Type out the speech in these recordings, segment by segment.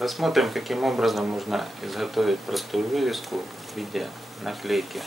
Рассмотрим, каким образом можно изготовить простую вывеску в виде наклейки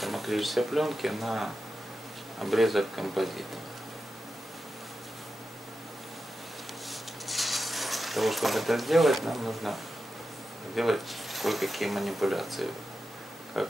самоклеющейся пленки на обрезок композита. Для того, чтобы это сделать, нам нужно сделать кое-какие манипуляции, как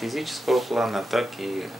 физического плана, так и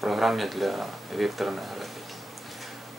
программе для векторной графики.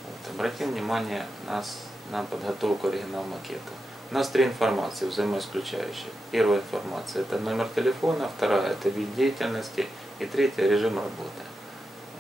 Вот. Обратим внимание на, на подготовку оригинал макета. У нас три информации взаимоисключающие. Первая информация это номер телефона, вторая это вид деятельности и третья режим работы.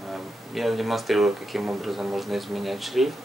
Эм, я демонстрирую, каким образом можно изменять шрифт,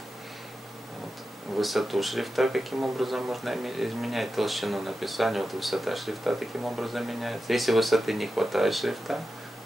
вот, высоту шрифта, каким образом можно изменять толщину написания, вот высота шрифта таким образом меняется. Если высоты не хватает шрифта,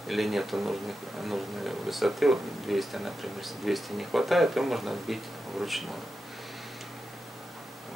или нету нужных, нужной высоты, вот 200, например, если 200 не хватает, то можно вбить вручную.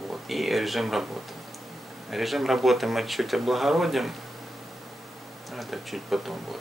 Вот. И режим работы. Режим работы мы чуть облагородим, это чуть потом будет.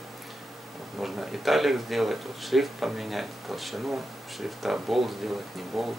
Вот можно италик сделать, вот шрифт поменять, толщину шрифта, болт сделать, не болт.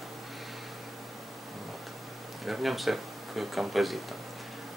Вот. Вернемся к композиту.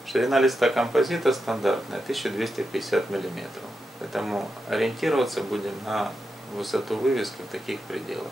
Ширина листа композита стандартная 1250 миллиметров. Поэтому ориентироваться будем на высоту вывески в таких пределах.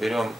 Берем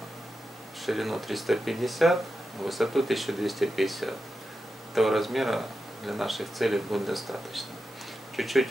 ширину 350, высоту 1250. Этого размера для наших целей будет достаточно. Чуть-чуть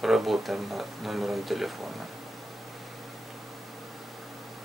поработаем над номером телефона.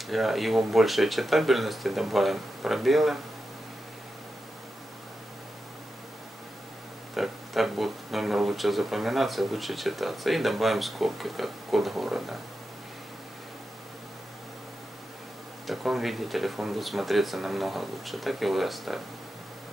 Для его большей читабельности добавим пробелы. Так, так будет номер лучше запоминаться, лучше читаться. И добавим скобки, как код города. В таком виде телефон будет смотреться намного лучше. Так его и оставим.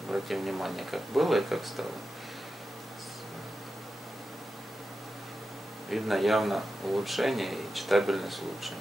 Обратим внимание, как было и как стало. Видно явно улучшение и читабельность лучше.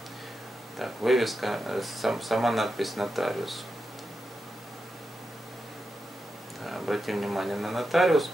Так, вывеска, э, сам, сама надпись нотариус. Обратим внимание на нотариус.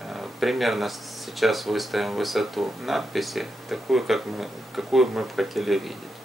Э, примерно сейчас выставим высоту надписи, такую, как мы, какую мы хотели видеть.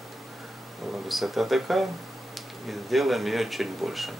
Высота такая, и сделаем ее чуть больше.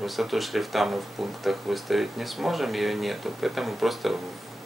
Высоту шрифта мы в пунктах выставить не сможем, ее нету, поэтому просто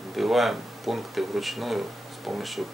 вбиваем пункты вручную с помощью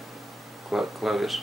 клавиш,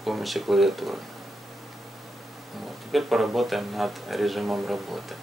с помощью клавиатуры. Вот. Теперь поработаем над режимом работы.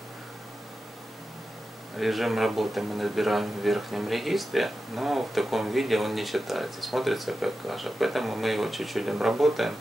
Режим работы мы набираем в верхнем регистре, но в таком виде он не читается, смотрится как каша. Поэтому мы его чуть-чуть обработаем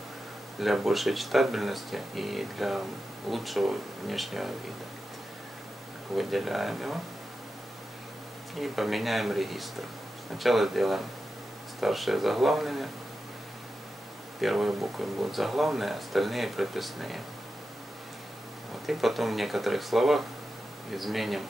для большей читабельности и для лучшего внешнего вида. Выделяем его и поменяем регистр. Сначала сделаем старшие заглавными. Первые буквы будут заглавные, остальные прописные. Вот, и потом в некоторых словах изменим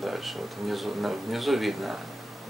Дальше вот внизу, внизу видно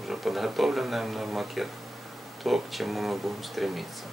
уже подготовленный мной макет, то, к чему мы будем стремиться.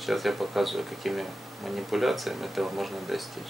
Сейчас я показываю, какими манипуляциями этого можно достичь.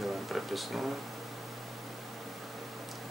Делаем прописную.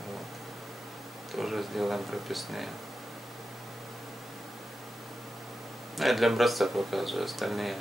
Вот. Тоже сделаем прописные. Я для образца показываю, остальные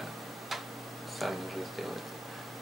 сами уже сделать.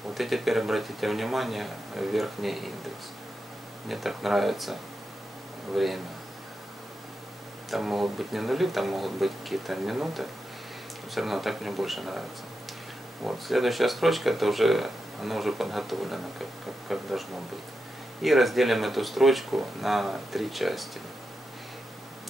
Вот и теперь обратите внимание верхний индекс. Мне так нравится время. Там могут быть не нули, там могут быть какие-то минуты. Но все равно так мне больше нравится. Вот. Следующая строчка, это уже, она уже подготовлена, как, как, как должно быть. И разделим эту строчку на три части.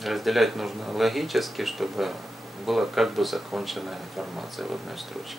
Разделять нужно логически, чтобы была как бы законченная информация в одной строчке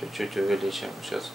чуть-чуть увеличим сейчас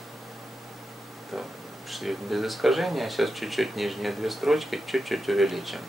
шрифт без искажения, сейчас чуть-чуть нижние две строчки, чуть-чуть увеличим,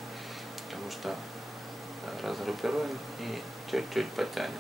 потому что разгруппируем и чуть-чуть потянем.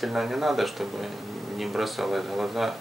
Сильно не надо, чтобы не бросалось глаза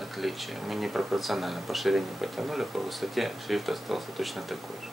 отличие. Мы не пропорционально по ширине потянули, по высоте шрифт остался точно такой же.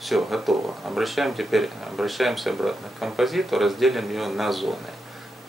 Все, готово. Обращаем теперь, обращаемся обратно к композиту, разделим ее на зоны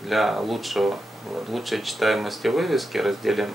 для лучшего, лучшей читаемости вывески разделим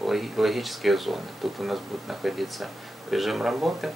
э, логические зоны. Тут у нас будет находиться режим работы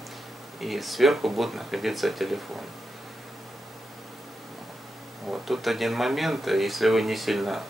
и сверху будет находиться телефон. Вот тут один момент, если вы не сильно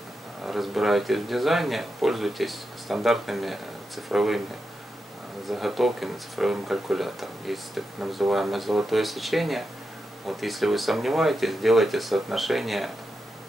разбираетесь в дизайне, пользуйтесь стандартными цифровыми заготовками, цифровым калькулятором. Есть так называемое золотое сечение. Вот если вы сомневаетесь, сделайте соотношение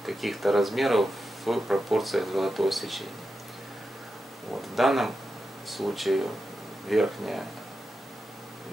каких-то размеров в пропорциях золотого сечения. Вот. В данном случае верхняя,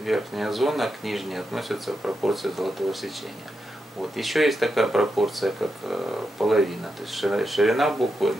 верхняя зона к нижней относится в пропорции золотого сечения. Вот. Еще есть такая пропорция, как э, половина. То есть ширина буквы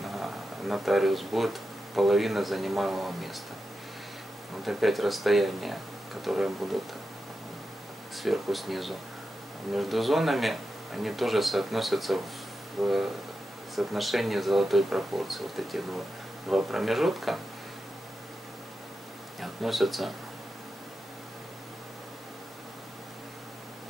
на нотариус будет половина занимаемого места. Вот опять расстояние, которые будут сверху снизу между зонами, они тоже соотносятся в соотношении золотой пропорции. Вот эти два, два промежутка относятся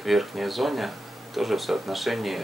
к верхней зоне тоже в соотношении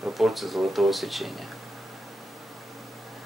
пропорции золотого сечения.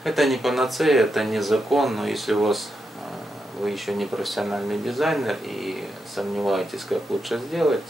Это не панацея, это не закон, но если у вас э, вы еще не профессиональный дизайнер и сомневаетесь, как лучше сделать,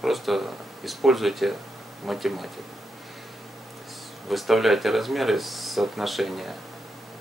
просто используйте математику. Выставляйте размеры соотношения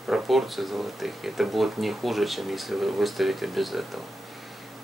пропорций золотых. Это будет не хуже, чем если вы выставите без этого.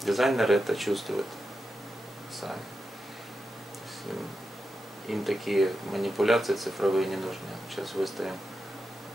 Дизайнеры это чувствуют сами. Им такие манипуляции цифровые не нужны. Сейчас выставим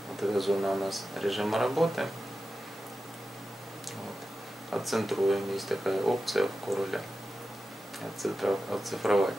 вот эта зона у нас режима работы. Вот. Отцентруем. Есть такая опция в Короле. Отцифровать.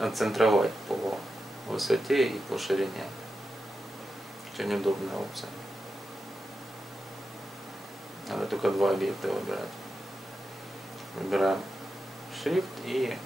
Отцентровать по высоте и по ширине. Очень удобная опция. Надо только два объекта выбирать. Выбираем шрифт и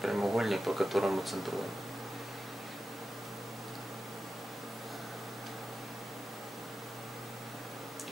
прямоугольник, по которому центруем.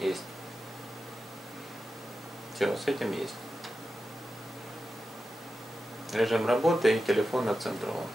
Есть. Все, с этим есть. Режим работы и телефон отцентрован.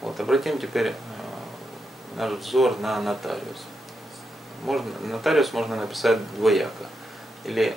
Вот, обратим теперь э, наш взор на нотариус. Можно, нотариус можно написать двояко. Или э,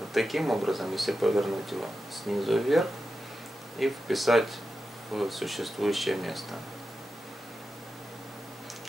вот таким образом, если повернуть его снизу вверх и вписать в существующее место.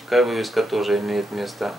Такая вывеска тоже имеет место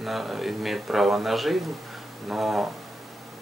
на, имеет право на жизнь, но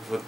в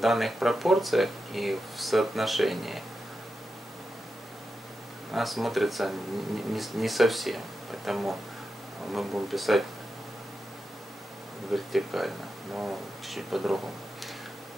данных пропорциях и в соотношении она смотрится не, совсем. Поэтому мы будем писать вертикально, но чуть-чуть по-другому.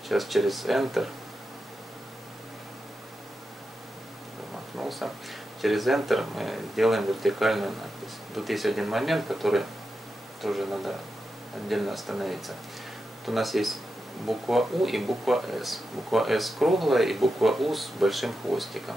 Сейчас через Enter замахнулся. Через Enter мы делаем вертикальную надпись. Тут есть один момент, который тоже надо отдельно остановиться. Вот у нас есть буква У и буква С. Буква С круглая и буква У с большим хвостиком.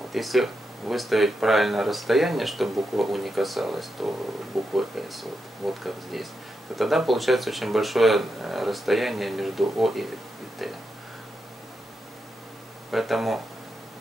Вот если выставить правильное расстояние, чтобы буква У не касалась, то буква С, вот, вот как здесь, то тогда получается очень большое э, расстояние между О и, и Т. Поэтому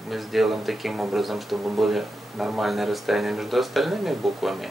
мы сделаем таким образом, чтобы были нормальные расстояния между остальными буквами,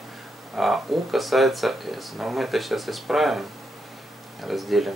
а У касается С. Но мы это сейчас исправим, разделим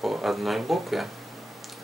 по одной букве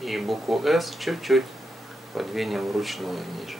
и букву С чуть-чуть подвинем вручную ниже.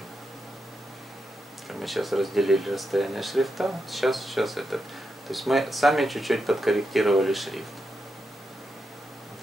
Мы сейчас разделили расстояние шрифта, сейчас, сейчас этот. То есть мы сами чуть-чуть подкорректировали шрифт.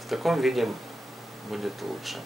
В таком виде будет лучше.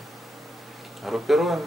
Группируем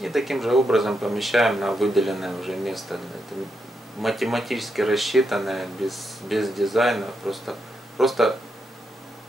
и таким же образом помещаем на выделенное уже место. Это математически рассчитанное, без, без дизайна, просто, просто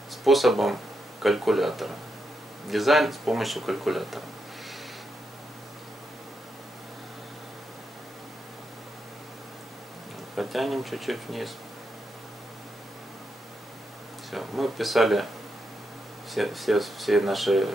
способом калькулятора. Дизайн с помощью калькулятора. Потянем чуть-чуть вниз. Все, мы вписали все, все, все наши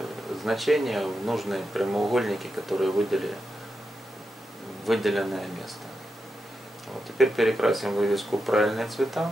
значения в нужные прямоугольники, которые выделили выделенное место. Вот, теперь перекрасим вывеску правильные цвета.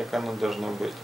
Как оно должно быть.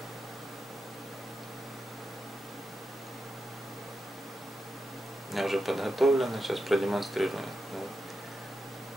Меня уже подготовлено, сейчас продемонстрирую. Вот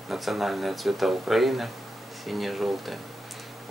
национальные цвета Украины, синие, желтые.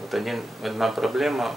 Вот один, одна проблема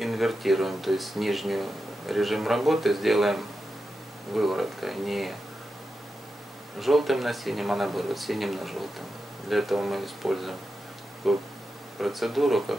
инвертируем, то есть нижнюю режим работы сделаем вывороткой, не желтым на синем, а наоборот, синим на желтом. Для этого мы используем такую процедуру, как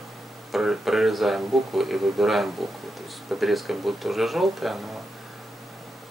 прорезаем букву и выбираем букву. То есть подрезка будет тоже желтая, но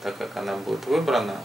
так как она будет выбрана,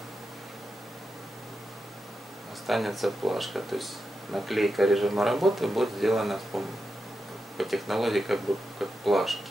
останется плашка. То есть наклейка режима работы будет сделана по технологии как бы как плашки.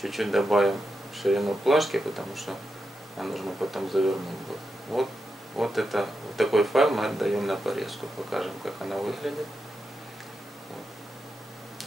Чуть-чуть добавим ширину плашки, потому что нам нужно потом завернуть будет. Вот, вот это вот такой файл мы отдаем на порезку, покажем, как она выглядит.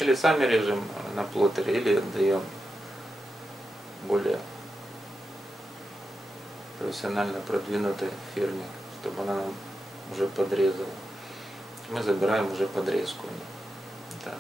Или сами режем на плоттере, или отдаем более профессионально продвинутой фирме, чтобы она нам уже подрезала. Мы забираем уже подрезку. Да.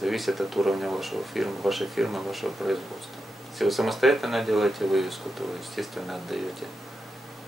Зависит от уровня вашего фирмы, вашей фирмы, вашего производства. Если вы самостоятельно делаете вывеску, то вы, естественно, отдаете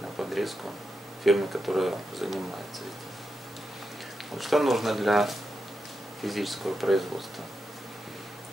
на подрезку фирме, которая занимается этим. Вот что нужно для физического производства?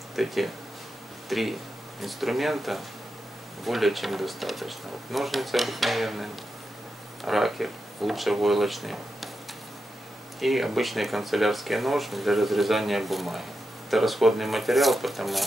Вот эти три инструмента более чем достаточно. Вот ножницы обыкновенные, ракер, лучше войлочный, и обычный канцелярский нож для разрезания бумаги. Это расходный материал, потому,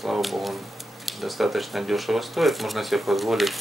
слава богу, он достаточно дешево стоит, можно себе позволить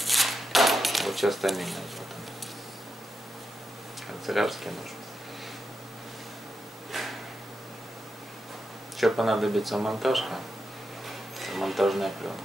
вот часто менять. Вот он. Канцелярский нож. Еще понадобится монтажка, монтажная пленка.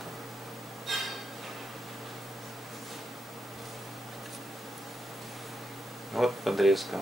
Вот подрезка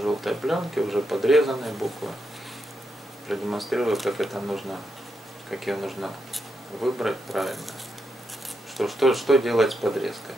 желтой пленке, уже подрезанные буквы. Продемонстрирую, как это нужно, как ее нужно выбрать правильно. Что, что, что делать с подрезкой?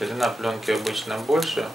Ширина пленки обычно больше.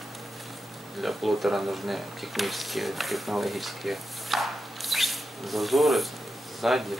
Для плоттера нужны технические, технологические зазоры сзади,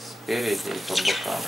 спереди и по бокам.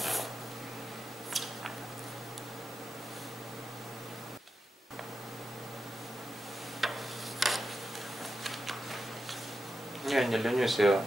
Я не ленюсь, я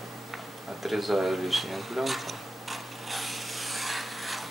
отрезаю лишнюю пленку,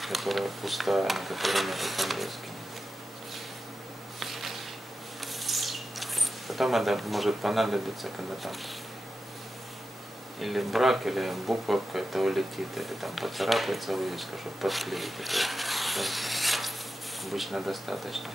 которая пустая, на которой нет подрезки. Потом это может понадобиться, когда там или брак, или буква какая-то улетит, или там поцарапается вывеска, чтобы подклеить. Это обычно достаточно.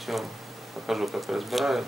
Все, покажу, как разбираю.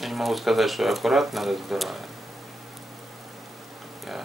Я не могу сказать, что я аккуратно разбираю. Я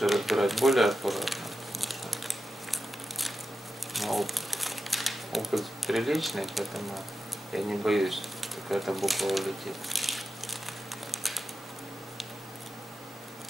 лучше разбирать более аккуратно. Но опыт приличный, поэтому я не боюсь, какая-то буква улетит.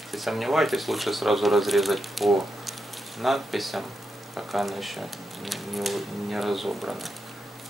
Если сомневаетесь, лучше сразу разрезать по надписям, пока она еще не, не, не разобрана.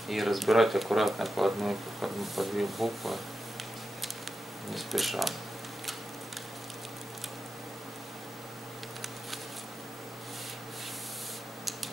И разбирать аккуратно по одной, по, по две буквы, не спеша.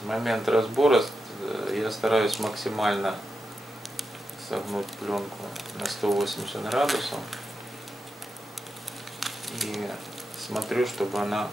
Момент разбора э, я стараюсь максимально согнуть пленку на 180 градусов и смотрю, чтобы она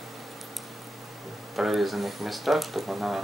в прорезанных местах, чтобы она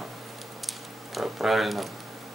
правильно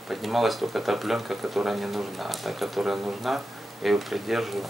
поднималась только та пленка, которая не нужна, а та, которая нужна, я ее придерживаю,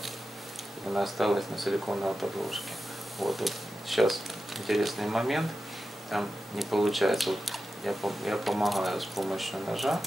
чтобы она осталась на силиконовой подложке. Вот, вот сейчас интересный момент, там не получается. Вот я, я помогаю с помощью ножа,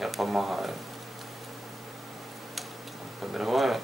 я помогаю. Подрываю.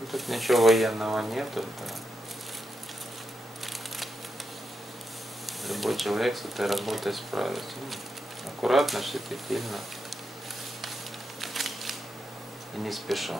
Ну, тут ничего военного нету. Да. Любой человек с этой работой справится. Ну, аккуратно, щепетильно и не спеша.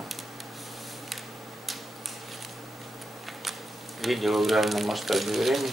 Видео в реальном масштабе времени,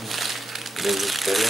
без ускорения.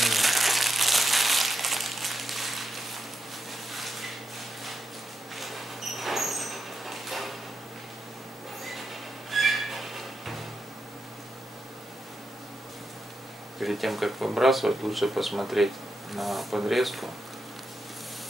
Перед тем, как выбрасывать, лучше посмотреть на подрезку,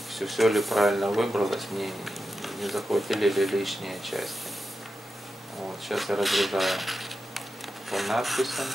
все, все ли правильно выбралось, не, не захватили ли лишние части. Вот, сейчас я разрезаю по надписям.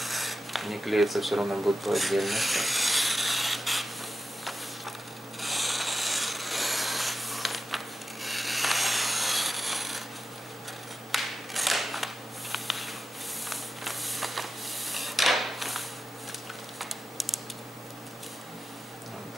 Не клеится, все равно будет по отдельности.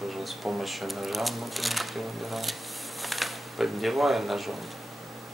Тоже с помощью ножа внутренности выбираю. Поддеваю ножом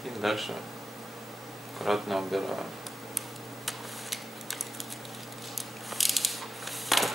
и дальше аккуратно убираю.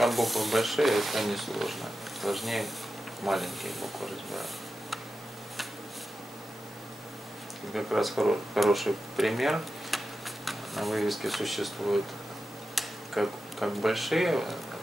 Пока буквы большие, это не сложно. Сложнее маленькие буквы разбирать. Как раз хоро- хороший пример. На вывеске существуют как, как большие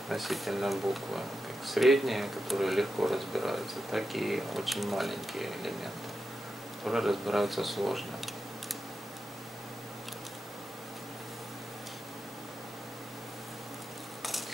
относительно буквы, как средние, которые легко разбираются, так и очень маленькие элементы, которые разбираются сложно.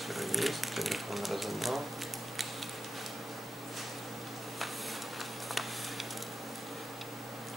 Все есть, телефон разобрал.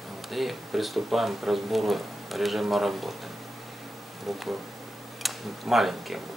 Вот, и приступаем к разбору режима работы. Буквы, маленькие буквы.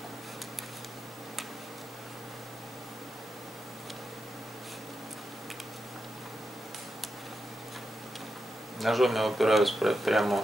Ножом я упираюсь пр- прямо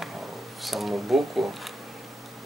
в саму букву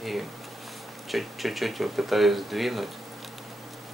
и чуть- чуть-чуть его пытаюсь сдвинуть,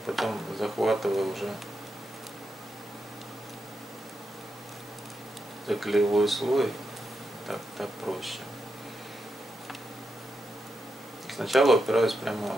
потом захватываю уже за слой, так, так проще. Сначала упираюсь прямо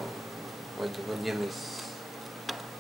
в один, из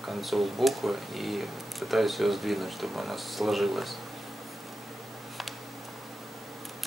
концов буквы и пытаюсь ее сдвинуть, чтобы она сложилась.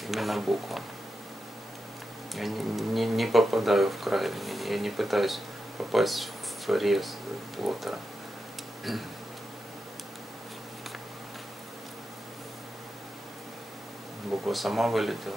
Именно буква. Я не, не, не попадаю в край, я не пытаюсь попасть в рез плоттера. Буква сама вылетела.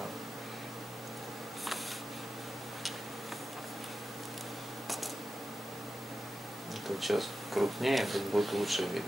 Тут сейчас крупнее, тут будет лучше видно.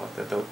Вот это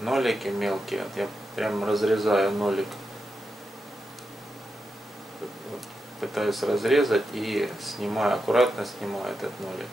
нолики мелкие. Вот я прям разрезаю нолик. Пытаюсь разрезать и снимаю, аккуратно снимаю этот нолик.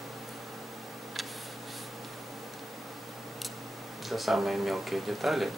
Это самые мелкие детали.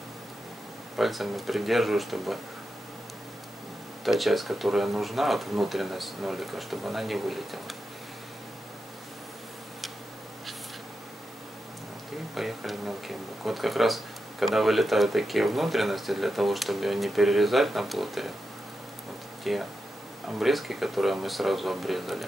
Пальцами придерживаю, чтобы та часть, которая нужна, вот внутренность нолика, чтобы она не вылетела. Вот, и поехали мелкие буквы. Вот как раз, когда вылетают такие внутренности, для того, чтобы ее не перерезать на плоттере, вот те обрезки, которые мы сразу обрезали,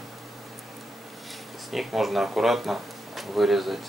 с них можно аккуратно вырезать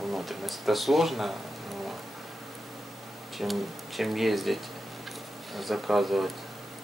внутренность. Это сложно, но чем, чем ездить, заказывать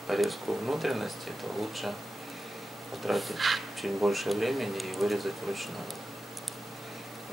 порезку внутренности, это лучше потратить чуть больше времени и вырезать вручную.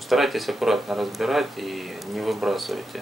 Старайтесь аккуратно разбирать и не выбрасывайте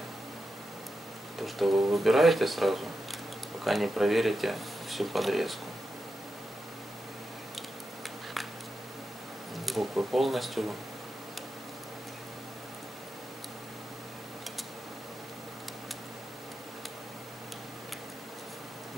то, что вы выбираете сразу, пока не проверите всю подрезку. Буквы полностью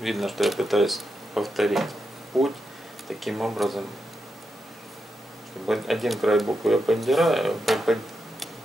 Видно, что я пытаюсь повторить путь таким образом, чтобы один край буквы я поддираю, под-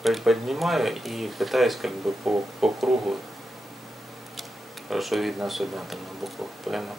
под- поднимаю и пытаюсь как бы по, по кругу. Хорошо видно, особенно там на буквах П, например.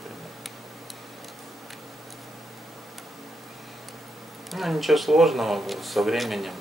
Ну, ничего сложного, со временем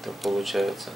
это получается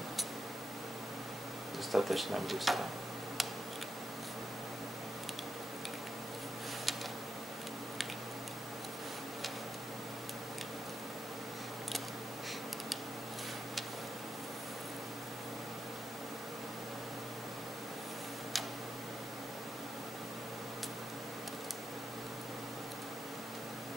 достаточно быстро.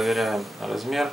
Проверяем размер.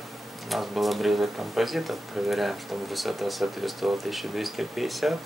У нас был обрезок композита. Проверяем, чтобы высота соответствовала 1250.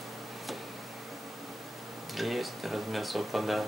Есть, размер совпадает.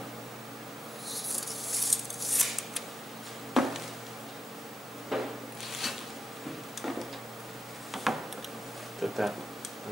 это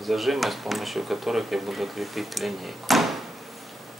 зажимы, с помощью которых я буду крепить линейку.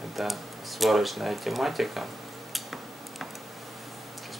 Это сварочная тематика.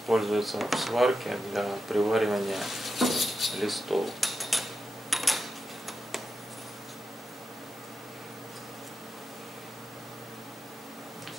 Используется в сварке для приваривания листов.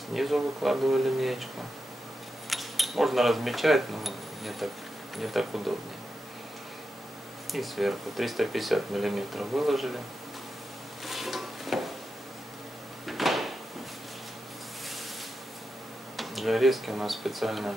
Снизу выкладываю линеечку. Можно размечать, но не так, не так удобнее и сверху 350 миллиметров выложили. Для резки у нас специально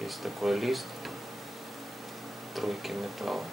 есть такой лист тройки металла.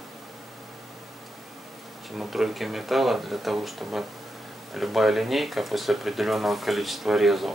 Почему тройки металла? Для того, чтобы любая линейка после определенного количества резов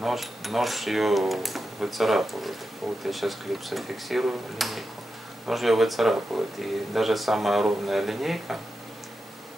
нож, нож ее выцарапывает. Вот я сейчас клипсой фиксирую линейку. Нож ее выцарапывает. И даже самая ровная линейка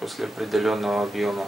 после определенного объема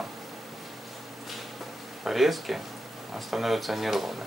порезки становится неровной.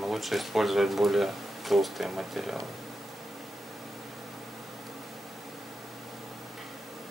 Лучше использовать более толстые материалы.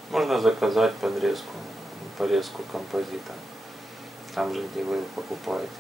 Можно заказать подрезку, порезку композита, там же, где вы его покупаете.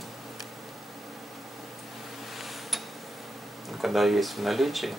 когда есть в наличии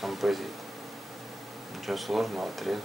композит, ничего сложного отрезать.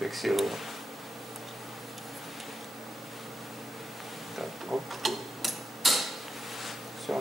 Фиксирую. Так, оп. Все.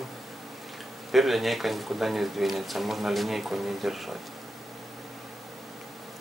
Теперь линейка никуда не сдвинется. Можно линейку не держать.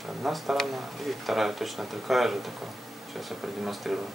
Одна сторона и вторая точно такая же. Такая. Сейчас я продемонстрирую.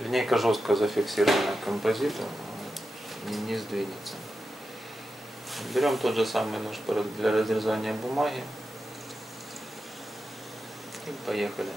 Линейка жестко зафиксирована композитом, не, не сдвинется. Берем тот же самый нож для разрезания бумаги. И поехали.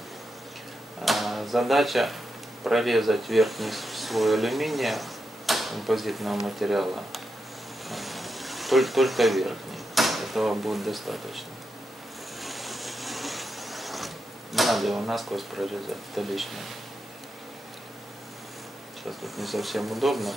А, задача прорезать верхний слой алюминия композитного материала. Только, только верхний. Этого будет достаточно. Не надо его насквозь прорезать, это лишнее. Сейчас тут не совсем удобно.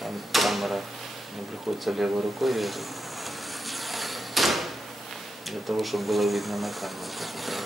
Там камера мне приходится левой рукой. Для того, чтобы было видно на камеру, как это,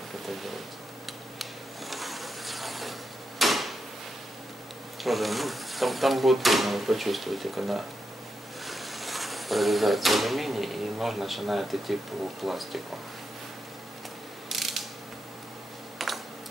как это делается. Тоже, ну, там, там будет видно, вы почувствуете, когда прорезается алюминий и нож начинает идти по пластику.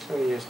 Все есть.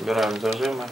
Убираем зажимы.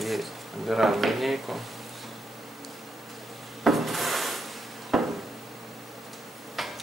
Есть. Убираем линейку.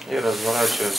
И разворачиваем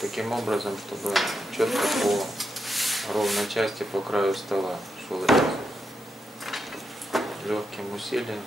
таким образом, чтобы четко по ровной части по краю стола шел. Легким усилием.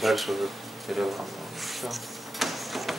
Дальше уже переламываем. Все.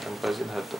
Композит готов.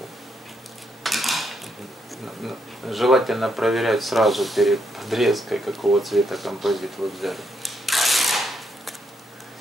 Желательно проверять сразу перед подрезкой, какого цвета композит вы взяли.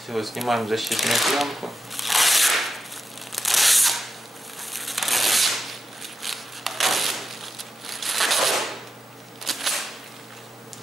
Все, снимаем защитную пленку.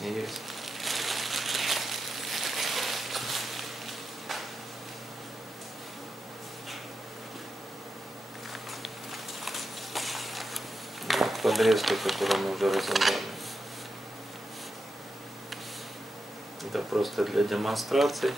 Есть. Подрезка, которую мы уже разобрали. Это просто для демонстрации.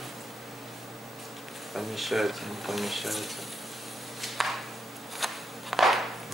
Помещается, не помещается.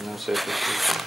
На всякий случай.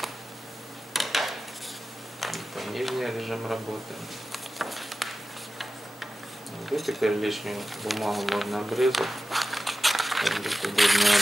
Это нижний режим работы. И теперь лишнюю бумагу можно обрезать. Будет удобнее.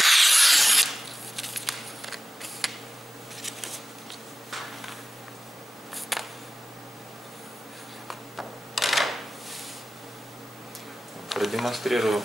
Продемонстрирую,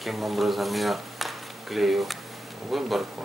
каким образом я клею выборку.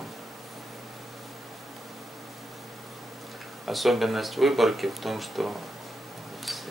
Особенность выборки в том, что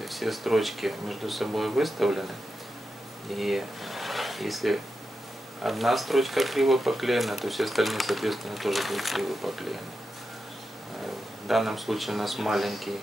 все строчки между собой выставлены. И если одна строчка криво поклеена, то все остальные, соответственно, тоже будут криво поклеены. В данном случае у нас маленький,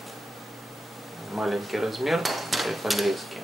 маленький размер этой подрезки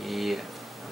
и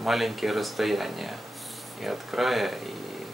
маленькие расстояния и от края, и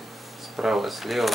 справа, слева.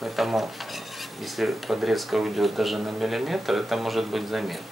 Поэтому, если подрезка уйдет даже на миллиметр, это может быть заметно.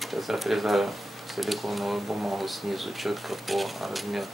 Сейчас отрезаю силиконовую бумагу снизу четко по размеру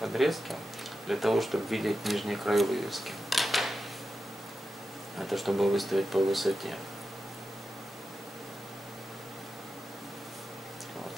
подрезки, для того, чтобы видеть нижний край вывески. Это чтобы выставить по высоте.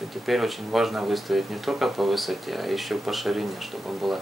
И теперь очень важно выставить не только по высоте, а еще по ширине, чтобы была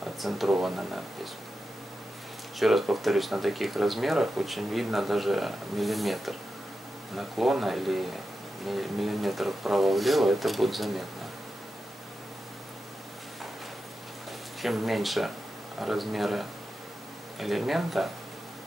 отцентрована надпись. Еще раз повторюсь, на таких размерах очень видно даже миллиметр наклона или миллиметр вправо-влево, это будет заметно. Чем меньше размеры элемента,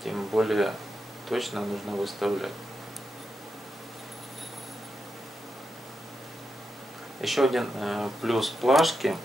тем более точно нужно выставлять. Еще один э, плюс плашки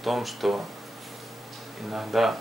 в том, что иногда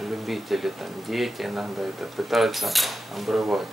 любители, там, дети иногда это пытаются обрывать.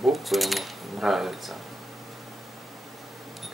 Буквы ему нравятся.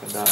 Когда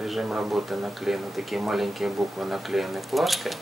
режим работы наклеен, такие маленькие буквы наклеены плашкой,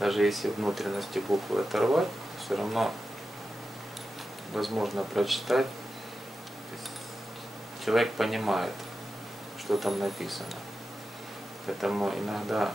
даже если внутренности буквы оторвать, все равно возможно прочитать. Человек понимает, что там написано. Поэтому иногда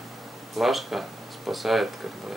плашка спасает как бы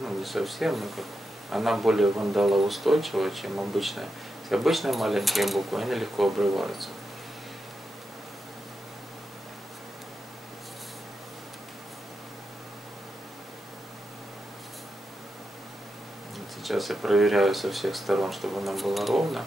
ну не совсем, но как она более вандалоустойчивая, чем обычная. Если обычные маленькие буквы, они легко обрываются. Сейчас я проверяю со всех сторон, чтобы она была ровно.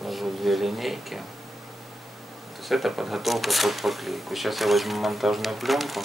Вот. Ложу две линейки. То есть это подготовка под поклейку. Сейчас я возьму монтажную пленку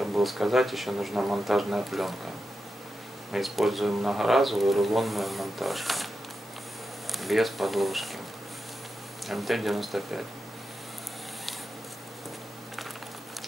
забыл сказать, еще нужна монтажная пленка. Мы используем многоразовую рулонную монтажку без подложки. МТ-95.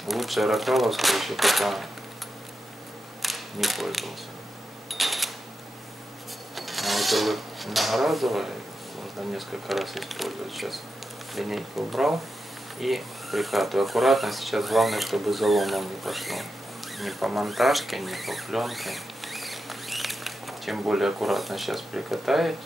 Лучше ракаловскую еще пока не пользовался. Вот многоразовая можно несколько раз использовать. Сейчас линейку убрал и прикатываю аккуратно. Сейчас главное, чтобы заломом не пошло. Ни по монтажке, ни по пленке. Чем более аккуратно сейчас прикатает,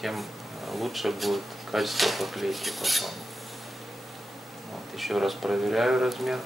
тем лучше будет качество поклейки потом. Вот, еще раз проверяю размер,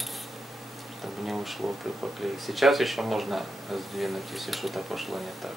чтобы не ушло при поклейке. Сейчас еще можно сдвинуть, если что-то пошло не так.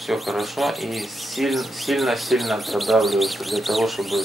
Все хорошо и сильно-сильно продавливаю для того, чтобы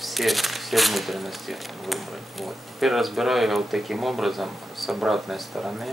все, все внутренности выбрать. Вот. Теперь разбираю я вот таким образом с обратной стороны.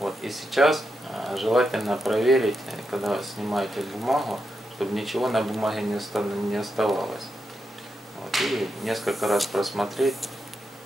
Вот. И сейчас а, желательно проверить, когда снимаете бумагу, чтобы ничего на бумаге не оставалось. Вот. И несколько раз просмотреть,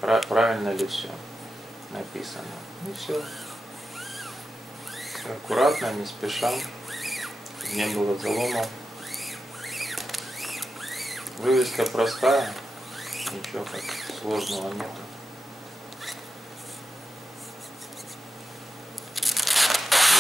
правильно ли все написано. И все. Аккуратно, не спеша, не было заломов. Вывеска простая, ничего так сложного нету.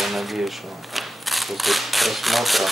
Я надеюсь, что после просмотра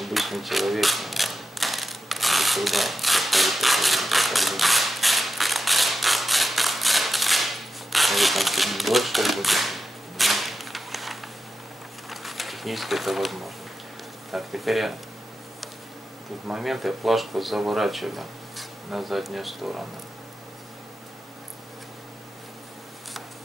обычный человек никогда поставит такое Может там чуть дольше будет. Технически это возможно. Так, теперь я тут момент я плашку заворачиваю на заднюю сторону.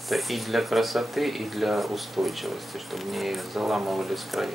Это и для красоты, и для устойчивости, чтобы не заламывались края.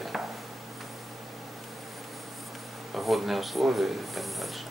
Погодные условия и так дальше.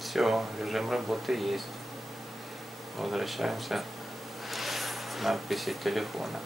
Все, режим работы есть. Возвращаемся надписи телефона.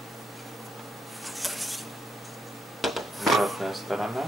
Обратная сторона.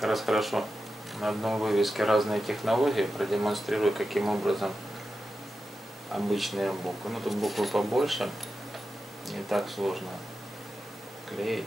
Как раз хорошо на одной вывеске разные технологии. Продемонстрирую, каким образом обычные буквы. Ну, тут буквы побольше. Не так сложно клеить.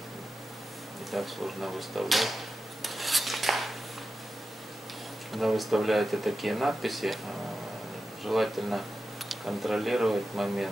Не так сложно выставлять. Когда выставляете такие надписи, э, желательно контролировать момент.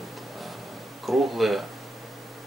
Круглые,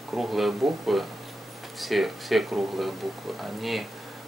круглые буквы, все, все круглые буквы, они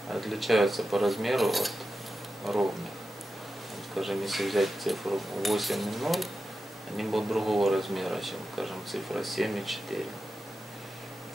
отличаются по размеру от ровных. Скажем, если взять цифру 8 и 0, они будут другого размера, чем, скажем, цифра 7 и 4.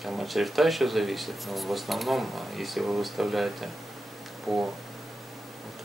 Там от шрифта еще зависит, но в основном, если вы выставляете по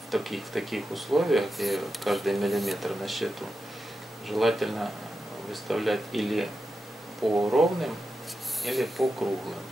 в таких, в таких условиях, где каждый миллиметр на счету, желательно выставлять или по ровным, или по круглым.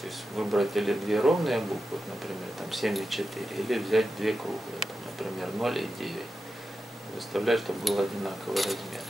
То есть выбрать или две ровные буквы, например, там 7 и 4, или взять две круглые, например, 0 и 9. Выставлять, чтобы был одинаковый размер.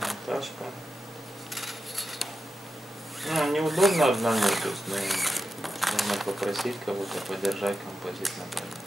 Монтажка. То есть ну, нужно попросить кого-то поддержать композит, например.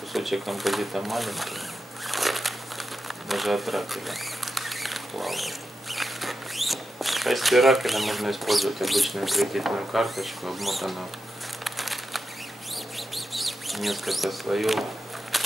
кусочек композита маленький, даже от ракеля плавает. В качестве ракеля можно использовать обычную кредитную карточку, обмотанную несколько слоев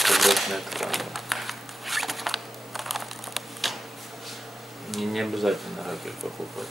квадратной ткани. Не, обязательно ракель покупать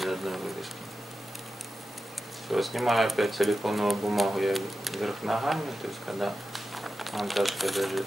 для одной вывески. Все, снимаю опять силиконовую бумагу я вверх ногами, то есть когда монтажка лежит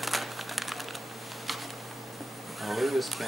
на вывеске.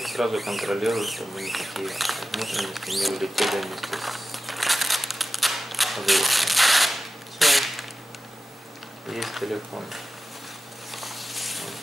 И сразу контролирую, чтобы никакие внутренности не улетели вместе с вывеской. Все. Есть телефон.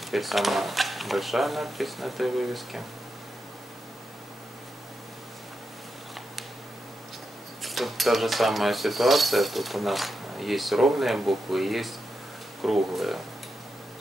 Теперь самая большая надпись на этой вывеске. Тут та же самая ситуация. Тут у нас есть ровные буквы, есть круглые.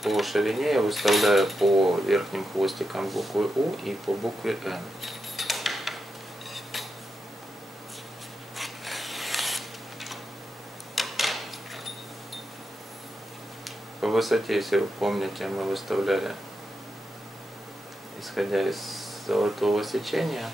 По ширине я выставляю по верхним хвостикам буквы У и по букве Н. По высоте, если вы помните, мы выставляли, исходя из золотого сечения,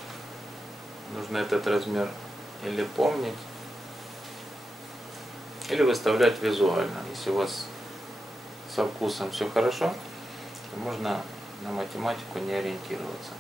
нужно этот размер или помнить, или выставлять визуально. Если у вас со вкусом все хорошо, то можно на математику не ориентироваться.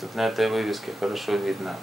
Тут на этой вывеске хорошо видно,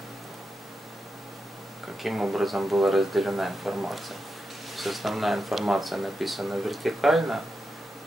каким образом была разделена информация. Есть основная информация написана вертикально,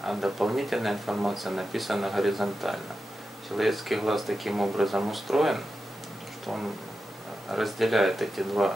а дополнительная информация написана горизонтально. Человеческий глаз таким образом устроен, что он разделяет эти два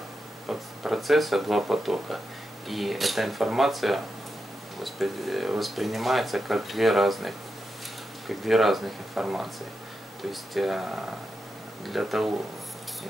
процесса, два потока. И эта информация воспринимается как две разных, как две разных информации. То есть э, для того,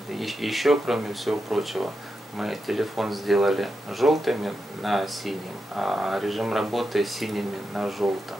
еще кроме всего прочего, мы телефон сделали желтыми на синим, а режим работы синими на желтом.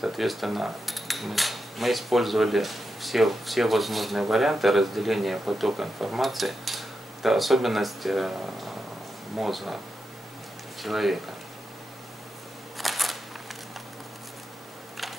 Соответственно, мы, мы использовали все, все возможные варианты разделения потока информации. Это особенность э, мозга человека.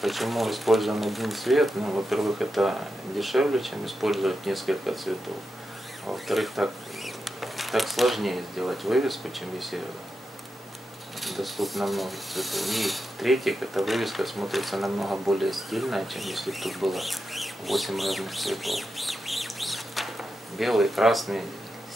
Почему используем один цвет? Ну, во-первых, это дешевле, чем использовать несколько цветов. Во-вторых, так так сложнее сделать вывеску, чем если доступно много цветов. И третьих, эта вывеска смотрится намного более стильная, чем если тут было 8 разных цветов. белый, красный,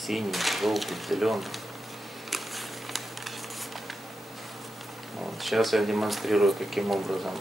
синий, желтый, зеленый. Вот. Сейчас я демонстрирую, каким образом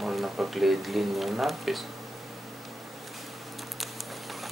можно поклеить длинную надпись.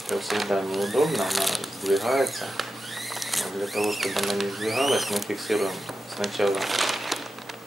Это всегда неудобно, она сдвигается. Для того, чтобы она не сдвигалась, мы фиксируем сначала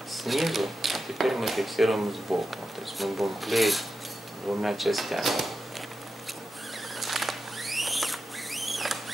снизу, а теперь мы фиксируем сбоку. То есть мы будем клеить двумя частями.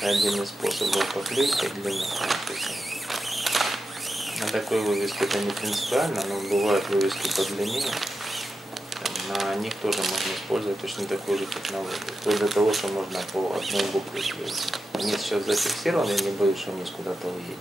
Один из способов поклейки надписей. На такой вывеске это не принципиально, но бывают вывески подлиннее. На них тоже можно использовать точно такую же технологию. Вплоть до того, что можно по одной букве клеить. Низ сейчас зафиксирован, я не боюсь, что низ куда-то уедет.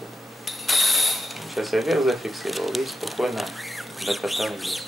Сейчас я вверх зафиксировал и спокойно докатаю здесь.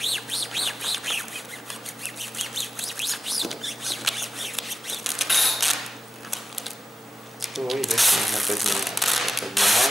Все, и здесь нужно поднимать. Поднимаю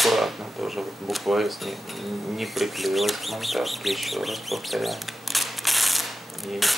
аккуратно тоже. Вот буква S не, не приклеилась к монтажке. Еще раз повторяю. Есть.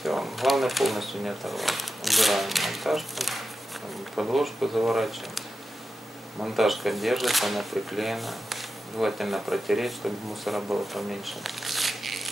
Все. Главное полностью не оторвать. Убираем монтажку. Подложку заворачиваем. Монтажка держится, она приклеена. Желательно протереть, чтобы мусора было поменьше.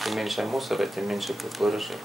Чем меньше мусора, тем меньше пупырышек.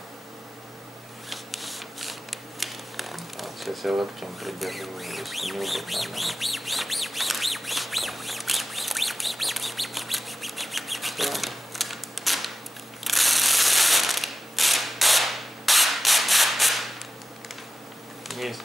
Вот, сейчас я локтем придерживаю вывеску, неудобно она.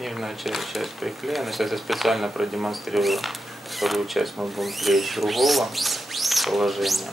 Нижняя часть, приклеена. Сейчас я специально продемонстрирую вторую часть мы будем клеить другого положения.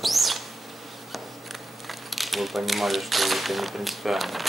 Вы понимали, что это не принципиально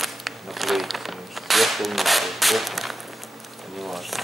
наклеить сверху вниз, сбоку, это не важно.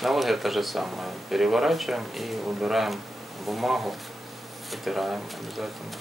Аналогия то же самое. Переворачиваем и убираем бумагу, вытираем обязательно.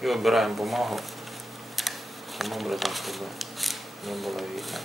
И убираем бумагу таким образом, чтобы не было видно.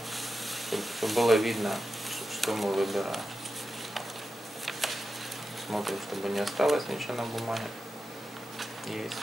Чтобы было видно, что мы выбираем. Смотрим, чтобы не осталось ничего на бумаге. Есть.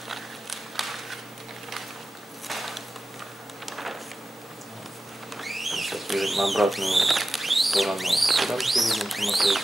Сейчас видим на обратную сторону. Пленки видим самоклейки.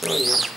Все есть.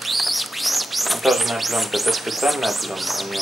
Монтажная пленка это специальная пленка, у нее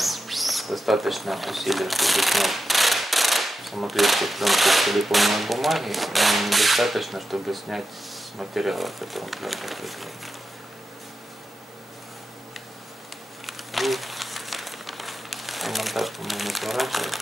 достаточно усилий, чтобы снять самоклейки пленку с силиконовой бумаги, но недостаточно, чтобы снять с материала, которым пленка приклеена. И монтажку можно сворачивать.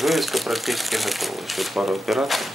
Вывеска практически готова. Еще пару операций.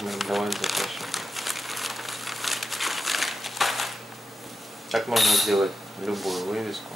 Можно давать заказчику. Так можно сделать любую вывеску.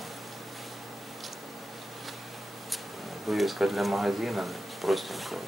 Вывеска для магазина, простенькая,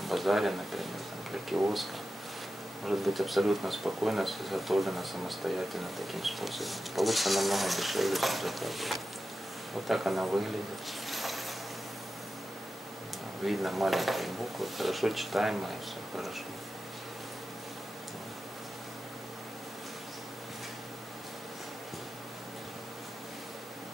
на базаре, например, там, для киоска. Может быть абсолютно спокойно изготовлена самостоятельно таким способом. Получится намного дешевле, чем заказывать. Вот так она выглядит. Видно маленькие буквы, хорошо читаемые, все хорошо.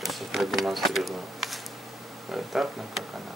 Сейчас я продемонстрирую поэтапно, как она.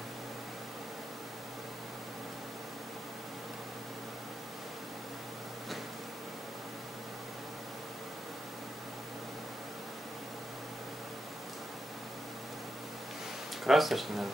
Красочная,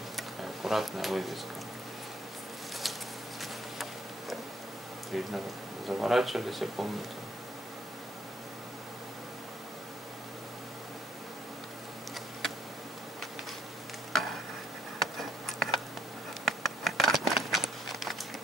аккуратная вывеска. Видно, заворачивали все комнату.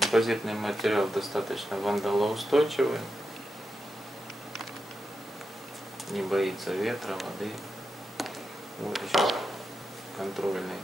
Композитный материал достаточно вандалоустойчивый. Не боится ветра, воды. Вот еще контрольный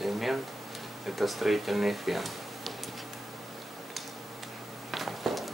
элемент. Это строительный фен.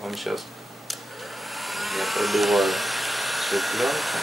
Он сейчас я продуваю всю пленку,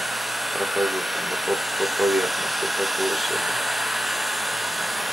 прохожу бы по, по поверхности, по площади,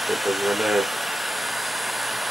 что позволяет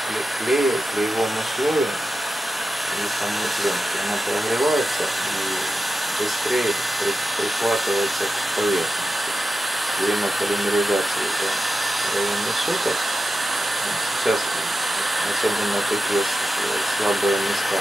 кле- клею, клеевому слою и самой пленки. Она прогревается и быстрее при- прихватывается к поверхности. Время полимеризации за районе суток. Сейчас особенно такие слабые места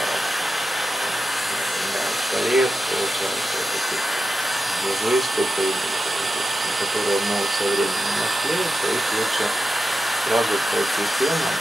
да, порез, получается, вот такие выступы, которые могут со временем отклеиться, их лучше сразу пройти феном.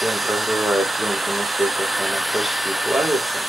Фен прогревает пленку настолько, что она почти плавится,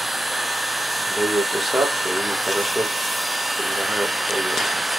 дает усадку и хорошо прилегает к поверхности.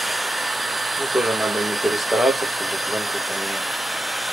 Ну, тоже надо не перестараться, чтобы пленка там не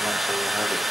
начала гореть.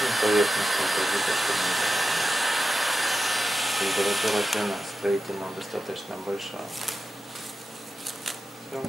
Ну, поверхность видно, чтобы не. Температура фена строительного достаточно большая. Всё.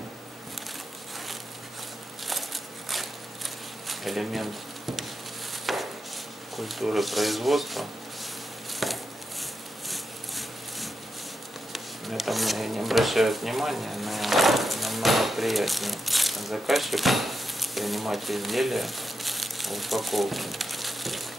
Элемент культуры производства. Это многие не обращают внимания, но намного приятнее заказчику принимать изделия в упаковке.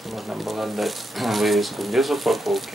Можно было отдать вывеску без упаковки.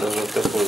Даже такой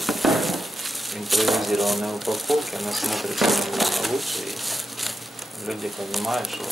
импровизированной упаковке она смотрится намного лучше и люди понимают, что